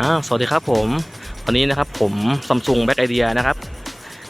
อ่าสวัสดีครับผมวันนี้นะครับผมซัมซุงแบ็กไอเดียนะครับ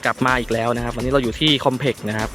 กลับมาอีกแล้วนะครับ วันนี้เราอยู่ที่คอมเพ t นะครับ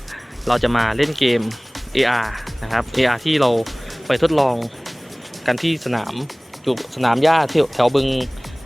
เราจะมาเล่นเกม AR นะครับ AR ที่เราไปทดลองกันที่สนามอยู่สนามหญ้าที่แถวบึง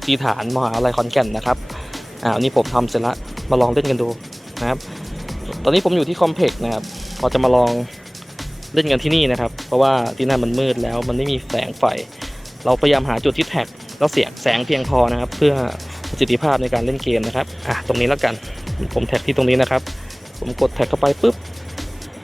ตีฐานมหาลัยขอนแก่นนะครับอ่าวันนี้ผมทำเสร็จล้วมาลองเล่นกันดูนะครับ ตอนนี้ผมอยู่ที่คอมเพ t นะครับเราจะมาลองเล่นกันที่นี่นะครับ เพราะว่าที่นั่นมันมืดแล้วมันไม่มีแสงไฟ เราพยายามหาจุดที่แท็ก แล้วเสียงแสงเพียงพอนะครับ เพื่อประสิทธิภาพในการเล่นเกมนะครับอะตรงนี้แล้วกันผมแท็กที่ตรงนี้นะครับ ผมกดแท็กเข้าไปปุ๊บ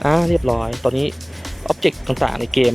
อ่าเรียบร้อย ตอนนี้อ็อบเจกต์ต่างๆในเกม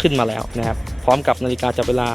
ขึ้นมาแล้วนะครับ พร้อมกับนาฬิกาจับเวลา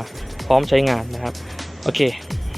พร้อมใช้งานนะครับ โอเค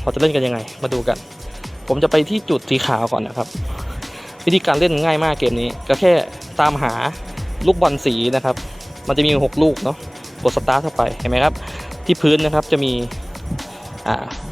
เราจะเล่นกันยังไง มาดูกัน ผมจะไปที่จุดสีขาวก่อนนะครับ วิธีการเล่นง่ายมากเกมนี้ ก็แค่ตามหาลูกบอลสีนะครับ มันจะมีหกลูกเนาะกดสตาร์ทเข้าไปเห็นไหมครับ ที่พื้นนะครับจะมี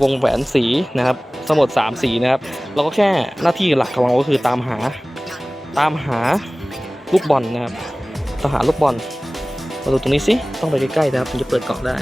วงแหวนสีนะครับทั้งหมด 3 สีนะครับ เราก็แค่หน้าที่หลักของเราก็คือตามหาตามหาลูกบอลนะครับตามหาลูกบอลมาดูตรงนี้สิต้องไปใกล้ๆนะครับถึงจะเปิดกล่องได้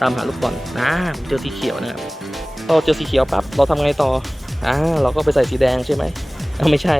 ตามหาลูกบอลอ่าผมเจอสีเขียวนะครับพอเราเจอสีเขียวปั๊บเราทำไงต่ออ่าเราก็ไปใส่สีแดงใช่ไหมอ้าไม่ใช่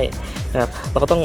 นะครับ เราก็ต้อง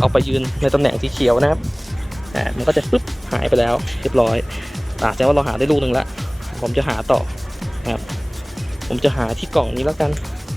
เอาไปยืนในตำแหน่งสีเขียวนะครับอ่ามันก็จะปึ๊บหายไปแล้วเรียบร้อยอ่าแสดงว่าเราหาได้ลูกหนึ่งละผมจะหาต่อ ครับ ผมจะหาที่กล่องนี้แล้วกัน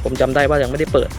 ผมจำได้ว่ายังไม่ได้เปิด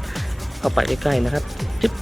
เข้าไปใกล้ๆนะครับจึ๊บ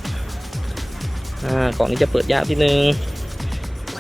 อ่ากล่องนี้จะเปิดยากทีนึง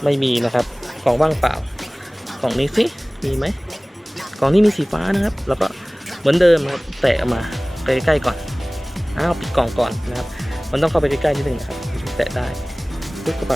ไม่มีนะครับ กล่องว่างเปล่า กล่องนี้สิ มีไหม กล่องนี้มีสีฟ้านะครับ แล้วก็เหมือนเดิมครับ แตะมาใกล้ๆก่อน อ้าวปิดกล่องก่อนนะครับ มันต้องเข้าไปใกล้ๆนิดนึงนะครับ แตะได้ปึ๊บเข้าไป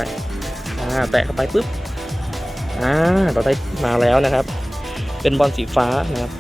อ่า แตะเข้าไปปึ๊บ อ่า เราได้มาแล้วนะครับ เป็นบอลสีฟ้านะครับ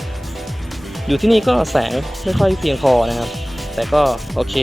อยู่ที่นี่ก็แสงไม่ค่อยเพียงพอนะครับ แต่ก็โอเค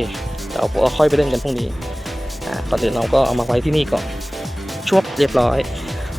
เราเราค่อยไปเล่นกันพรุ่งนี้ก่อนอื่นเราก็เอามาไว้ที่นี่ก่อนชวบเรียบร้อย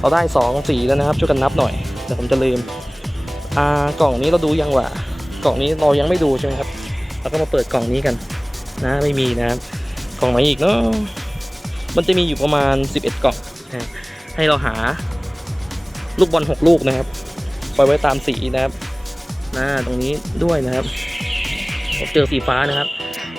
เราได้สองสีแล้วนะครับช่วยกันนับหน่อยเดี๋ยวผมจะลืมอ่ากล่องนี้เราดูยังว่ากล่องนี้เรายังไม่ดูใช่ไหมครับเราก็มาเปิดกล่องนี้กันนะไม่มีนะครับกล่องไหนอีกเนาะมันจะมีอยู่ประมาณ 11 กล่องให้เราหาลูกบอลหกลูกนะครับ ปล่อยไว้ตามสีนะครับหน้าตรงนี้ด้วยนะครับผมเจอสีฟ้านะครับ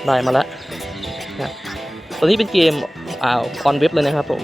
ได้มาแล้วนะตัวนี้เป็นเกมอ่าออนเว็บเลยนะครับผม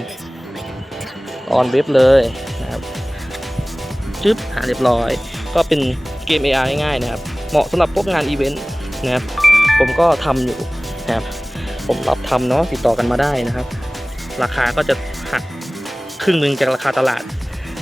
ออนเว็บเลยนะครับจึ๊บหาเรียบร้อย ก็เป็นเกม AR ง่ายๆนะครับ เหมาะสำหรับพวกงานอีเวนต์นะครับ ผมก็ทำอยู่นะครับ ผมรับทำเนาะติดต่อกันมาได้นะครับ ราคาก็จะหักครึ่งหนึ่งจากราคาตลาด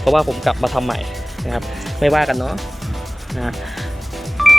เพราะว่าผมกลับมาทำใหม่ นะครับ ไม่ว่ากันเนาะนะ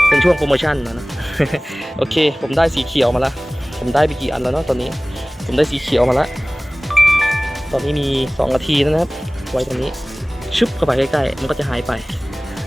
เป็นช่วงโปรโมชั่นนะนะโอเค ผมได้สีเขียวมาล้วผมได้ไปกี่อันแล้วเนาะตอนนี้ ผมได้สีเขียวมาล้วตอนนี้มี 2 นาทีนะครับ ไว้ตรงนี้ชุบเข้าไปใกล้ๆ มันก็จะหายไป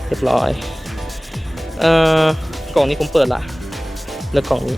เรียบร้อย เอ่อกล่องนี้ผมเปิดละแล้วกล่องนี้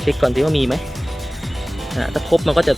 เช็คก่อนดีว่ามีไหมอ่าถ้าครบมันก็จะ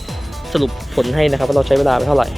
สรุปผลให้นะครับ ว่าเราใช้เวลาไปเท่าไหร่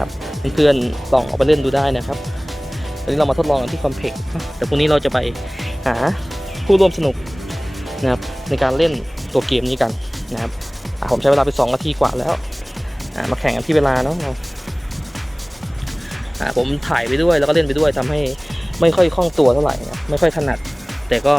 ครับเพื่อนๆลองเอาไปเล่นดูได้นะครับ ตอนนี้เรามาทดลองกันที่คอมเพกแต่พรุ่งนี้เราจะไปหาผู้ร่วมสนุกนะครับในการเล่นตัวเกมนี้กันนะครับอะผมใช้เวลาไป2นาทีกว่าแล้วอะมาแข่งกันที่เวลาเนาะอะผมถ่ายไปด้วยแล้วก็เล่นไปด้วยทำให้ไม่ค่อยคล่องตัวเท่าไหร่นะไม่ค่อยถนัด แต่ก็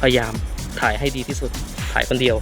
พยายามถ่ายให้ดีที่สุดถ่ายคนเดียว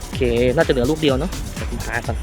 โอเคน่าจะเหลือลูกเดียวเนาะเดี๋ยวผมหาก่อน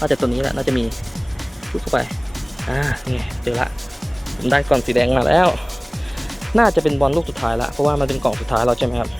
น่าจะตัวนี้แหละน่าจะมีปุ๊บเข้าไปอ่านี่เจอละ ผมได้กล่องสีแดงมาแล้ว น่าจะเป็นบอลลูกสุดท้ายละเพราะว่ามันเป็นกล่องสุดท้ายแล้วใช่ไหมครับ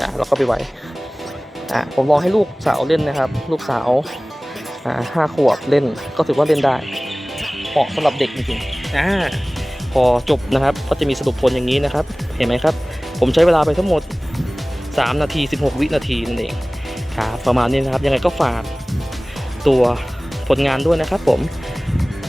อ่าเราก็ไปไว้อ่าผมลองให้ลูกสาวเล่นนะครับ ลูกสาวอ่าห้าขวบเล่นก็ถือว่าเล่นได้เหมาะสำหรับเด็กจริงๆอ่าพอจบนะครับก็จะมีสรุปผลอย่างนี้นะครับ เห็นไหมครับ ผมใช้เวลาไปทั้งหมด 3 นาที 16 วินาทีนั่นเองครับประมาณนี้นะครับยังไงก็ฝากตัวผลงานด้วยนะครับผม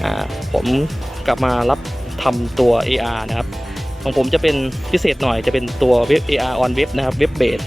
อ่าผมกลับมารับ ทำตัว AR นะครับ ของผมจะเป็นพิเศษหน่อยจะเป็นตัวเว็บ AR on web นะครับเว็บเบส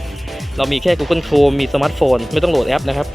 เรามีแค่ Google Chrome มีสมาร์ทโฟนไม่ต้องโหลดแอปนะครับ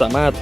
สามารถ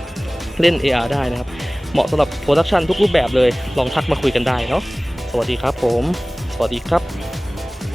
เล่น AR ได้นะครับ เหมาะสำหรับโปรดักชันทุกรูปแบบเลย ลองทักมาคุยกันได้เนาะสวัสดีครับผม สวัสดีครับ